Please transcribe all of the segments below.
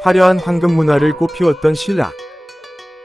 화려한 황금 문화를 꽃피웠던 신라.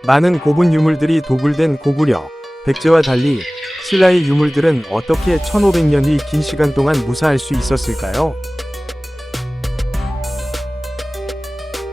많은 고분 유물들이 도굴된 고구려, 백제와 달리 신라의 유물들은 어떻게 1500년이 긴 시간 동안 무사할 수 있었을까요?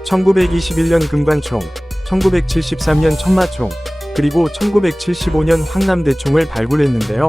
1921년 금관총, 1973년 천마총, 그리고 1975년 황남대총을 발굴했는데요.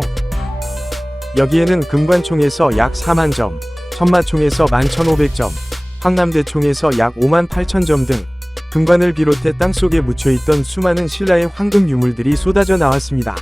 여기에는 금관총에서 약 4만 점, 천마총에서 11,500점, 황남대총에서 약 5만 8천 점 등 금관을 비롯해 땅속에 묻혀있던 수많은 신라의 황금 유물들이 쏟아져 나왔습니다.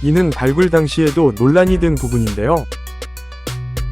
이는 발굴 당시에도 논란이 된 부분인데요.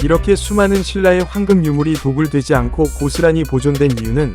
이렇게 수많은 신라의 황금 유물이 도굴되지 않고 고스란히 보존된 이유는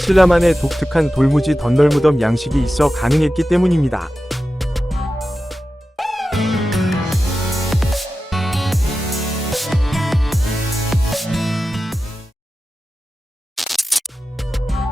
신라만의 독특한 돌무지 덧널 무덤 양식이 있어 가능했기 때문입니다.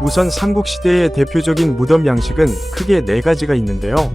우선 삼국시대의 대표적인 무덤 양식은 크게 네 가지가 있는데요.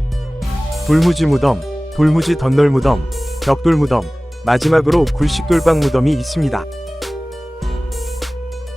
돌무지 무덤, 돌무지 덧널 무덤, 벽돌 무덤, 마지막으로 굴식돌방 무덤이 있습니다.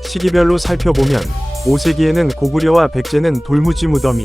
시기별로 살펴보면 5세기에는 고구려와 백제는 돌무지 무덤이,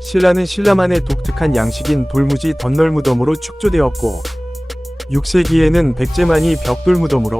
신라는 신라만의 독특한 양식인 돌무지 덧널 무덤으로 축조되었고, 6세기에는 백제만이 벽돌 무덤으로,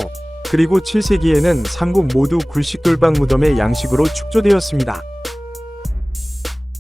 그리고 7세기에는 삼국 모두 굴식돌방 무덤의 양식으로 축조되었습니다.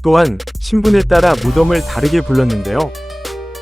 또한 신분에 따라 무덤을 다르게 불렀는데요.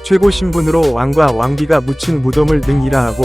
최고 신분으로 왕과 왕비가 묻힌 무덤을 능이라 하고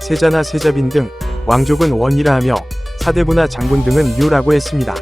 세자나 세자빈 등 왕족은 원이라 하며 사대부나 장군 등은 유라고 했습니다.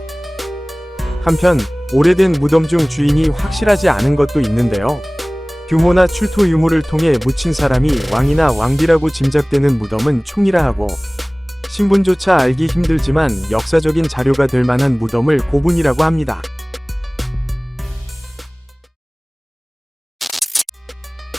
한편 오래된 무덤 중 주인이 확실하지 않은 것도 있는데요. 규모나 출토 유물을 통해 묻힌 사람이 왕이나 왕비라고 짐작되는 무덤은 총이라 하고 신분조차 알기 힘들지만 역사적인 자료가 될 만한 무덤을 고분이라고 합니다.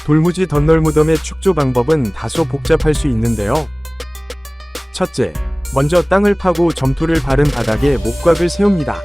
돌무지 덧널 무덤의 축조 방법은 다소 복잡할 수 있는데요. 첫째, 먼저 땅을 파고 점토를 바른 바닥에 목곽을 세웁니다.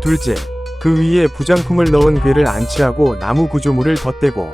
둘째, 그 위에 부장품을 넣은 괴를 안치하고 나무 구조물을 덧대고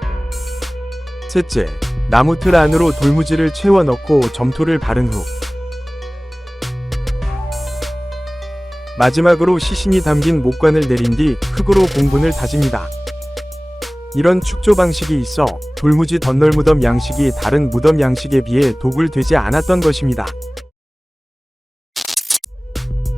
셋째, 나무 틀 안으로 돌무지를 채워 넣고 점토를 바른 후 마지막으로 시신이 담긴 목관을 내린 뒤 흙으로 공분을 다집니다. 이런 축조 방식이 있어 돌무지 덧널 무덤 양식이 다른 무덤 양식에 비해 도굴되지 않았던 것입니다.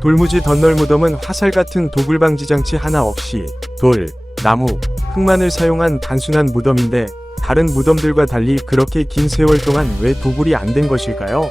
돌무지 덧널 무덤은 화살 같은 도굴 방지 장치 하나 없이 돌, 나무, 흙만을 사용한 단순한 무덤인데 다른 무덤들과 달리 그렇게 긴 세월 동안 왜 도굴이 안 된 것일까요?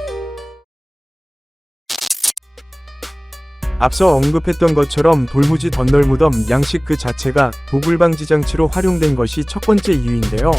앞서 언급했던 것처럼 돌무지 덧널 무덤 양식 그 자체가 도굴 방지 장치로 활용된 것이 첫 번째 이유인데요.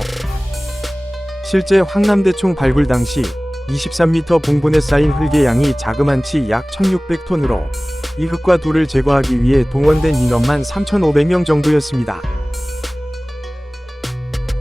실제 황남대총 발굴 당시 23m 봉분에 쌓인 흙의 양이 자그만치 약 1600톤으로 이 흙과 돌을 제거하기 위해 동원된 인원만 3500명 정도였습니다.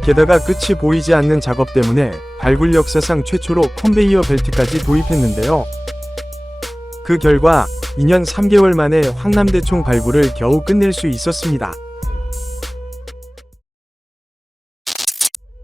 게다가 끝이 보이지 않는 작업 때문에 발굴 역사상 최초로 컨베이어 벨트까지 도입했는데요. 그 결과 2년 3개월 만에 황남대총 발굴을 겨우 끝낼 수 있었습니다.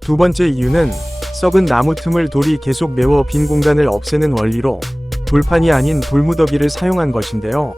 두 번째 이유는 썩은 나무 틈을 돌이 계속 메워 빈 공간을 없애는 원리로 돌판이 아닌 돌무더기를 사용한 것인데요.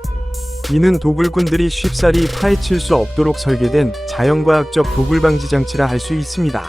이는 도굴꾼들이 쉽사리 파헤칠 수 없도록 설계된 자연과학적 도굴 방지 장치라 할 수 있습니다.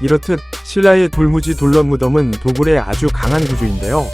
이렇듯 신라의 돌무지 돌런 무덤은 도굴에 아주 강한 구조인데요.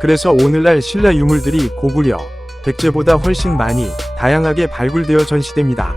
그래서 오늘날 신라 유물들이 고구려, 백제보다 훨씬 많이 다양하게 발굴되어 전시됩니다.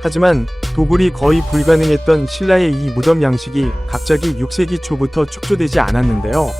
하지만 도굴이 거의 불가능했던 신라의 이 무덤 양식이 갑자기 6세기 초부터 축조되지 않았는데요.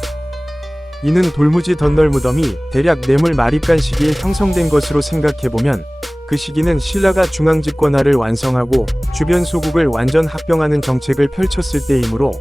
이는 돌무지 덧널 무덤이 대략 뇌물 마립간 시기에 형성된 것으로 생각해보면 그 시기는 신라가 중앙 집권화를 완성하고 주변 소국을 완전 합병하는 정책을 펼쳤을 때이므로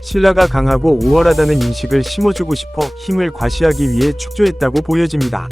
신라가 강하고 우월하다는 인식을 심어주고 싶어 힘을 과시하기 위해 축조했다고 보여집니다.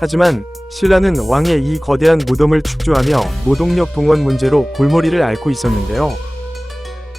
하지만 신라는 왕의 이 거대한 무덤을 축조하며 노동력 동원 문제로 골머리를 앓고 있었는데요.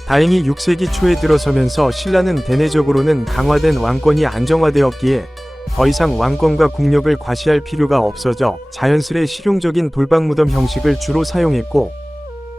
다행히 6세기 초에 들어서면서 신라는 대내적으로는 강화된 왕권이 안정화되었기에 더 이상 왕권과 국력을 과시할 필요가 없어져 자연스레 실용적인 돌방 무덤 형식을 주로 사용했고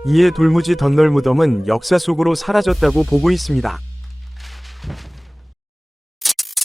이에 돌무지 덧널 무덤은 역사 속으로 사라졌다고 보고 있습니다.